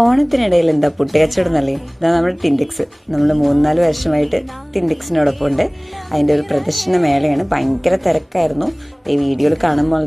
ഓണത്തിനിടയിൽ എന്താ പുട്ടുകച്ചവടം എന്നല്ലേ ഇതാ നമ്മുടെ ടിൻഡെക്സ് നമ്മൾ മൂന്നാൽ വർഷമായിട്ട് ടിൻഡെക്സിനോടൊപ്പം ഉണ്ട്. അതിന്റെ ഒരു പ്രദർശന മേളയാണ്. ഭയങ്കര തിരക്കായിരുന്നു. ഈ വീഡിയോയിൽ കാണുമ്പോൾ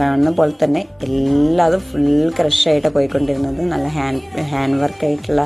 കാണുന്ന പോലെ തന്നെ എല്ലാതും ഫുൾ ക്രഷായിട്ടാണ് പോയിക്കൊണ്ടിരുന്നത്. നല്ല ഹാൻഡ് ഹാൻഡ് വർക്കായിട്ടുള്ള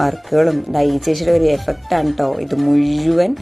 വർക്കുകളും. ഇതാ ഈ ചേച്ചിയുടെ ഒരു എഫക്റ്റാണ് കേട്ടോ ഇത് മുഴുവൻ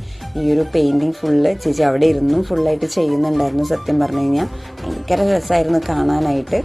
ഈ ഒരു പെയിന്റിങ് ഫുള്ള് ചേച്ചി അവിടെ ഇരുന്നും ഫുള്ളായിട്ട് ചെയ്യുന്നുണ്ടായിരുന്നു സത്യം പറഞ്ഞു കഴിഞ്ഞാൽ ഭയങ്കര രസമായിരുന്നു കാണാനായിട്ട്.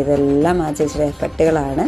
ഇതെല്ലാം ആ ചേച്ചിയുടെ എഫക്റ്റുകളാണ്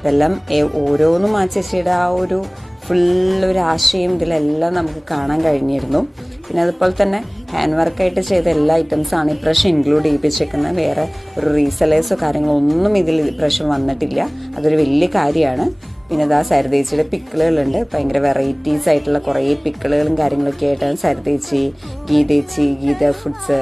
ഇതെല്ലാം ഓരോന്നും ആ ചേച്ചിയുടെ ആ ഒരു ഫുൾ ഒരു ആശയം ഇതിലെല്ലാം നമുക്ക് കാണാൻ കഴിഞ്ഞിരുന്നു. പിന്നെ അതുപോലെ തന്നെ ഹാൻഡ് വർക്കായിട്ട് ചെയ്ത എല്ലാ ഐറ്റംസാണ് ഇപ്രാവശ്യം ഇൻക്ലൂഡ് ചെയ്യിപ്പിച്ചേക്കുന്നത്. വേറെ ഒരു റീസലേഴ്സോ കാര്യങ്ങളോ ഒന്നും ഇതിൽ ഇപ്രാവശ്യം വന്നിട്ടില്ല. അതൊരു വലിയ കാര്യമാണ്. പിന്നെ ഇതാ സരിതേച്ചിയുടെ പിക്കിളുകളുണ്ട്. ഭയങ്കര വെറൈറ്റീസ് ആയിട്ടുള്ള കുറേ പിക്കിളുകളും കാര്യങ്ങളൊക്കെ ആയിട്ടാണ് സരിതേച്ചി ഗീതേച്ചി ഗീത ഫുഡ്സ്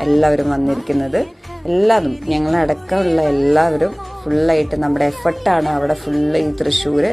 എല്ലാവരും വന്നിരിക്കുന്നത്. എല്ലാതും ഞങ്ങളടക്കമുള്ള എല്ലാവരും ഫുള്ളായിട്ട് നമ്മുടെ എഫർട്ടാണ് അവിടെ ഫുള്ള് ഈ തൃശ്ശൂർ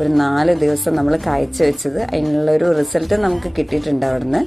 ഒരു നാല് ദിവസം നമ്മൾ കാഴ്ചവെച്ചത് വെച്ചത്. ഒരു റിസൾട്ട് നമുക്ക് കിട്ടിയിട്ടുണ്ട് അവിടുന്ന്.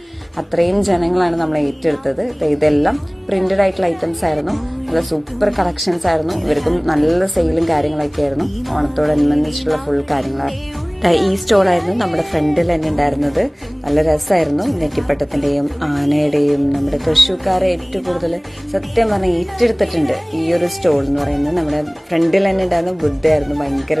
അത്രയും ജനങ്ങളാണ് നമ്മൾ ഏറ്റെടുത്തത്. ഇതെല്ലാം പ്രിന്റഡ് ആയിട്ടുള്ള ഐറ്റംസ് ആയിരുന്നു. നല്ല സൂപ്പർ കളക്ഷൻസ് ആയിരുന്നു. ഇവർക്കും നല്ല സെയിലും കാര്യങ്ങളൊക്കെ ആയിരുന്നു. ഓണത്തോടനുബന്ധിച്ചുള്ള ഫുൾ കാര്യങ്ങളായിരുന്നു ഈ സ്റ്റോളായിരുന്നു നമ്മുടെ ഫ്രണ്ടിൽ തന്നെ ഉണ്ടായിരുന്നത്. നല്ല രസമായിരുന്നു നെറ്റിപ്പട്ടത്തിന്റെയും ആനയുടെയും നമ്മുടെ തൃശ്ശൂക്കാരെ ഏറ്റവും കൂടുതൽ സത്യം പറഞ്ഞാൽ ഏറ്റെടുത്തിട്ടുണ്ട് ഈ ഒരു സ്റ്റോൾ എന്ന് പറയുന്നത്. നമ്മുടെ ഫ്രണ്ടിൽ തന്നെ ഉണ്ടായിരുന്ന ബുദ്ധയായിരുന്നു ഭയങ്കര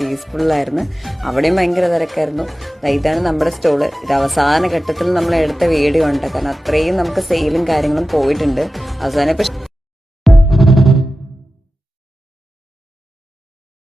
പീസ്ഫുള്ളായിരുന്നു അവിടെയും ഭയങ്കര തിരക്കായിരുന്നു. ഇതാണ് നമ്മുടെ സ്റ്റോൾ ഇത് അവസാന ഘട്ടത്തിൽ നമ്മൾ എടുത്ത വീഡിയോ ഉണ്ട് കാരണം അത്രയും നമുക്ക് സെയിലും കാര്യങ്ങളും പോയിട്ടുണ്ട്. അവസാനം ഇപ്പം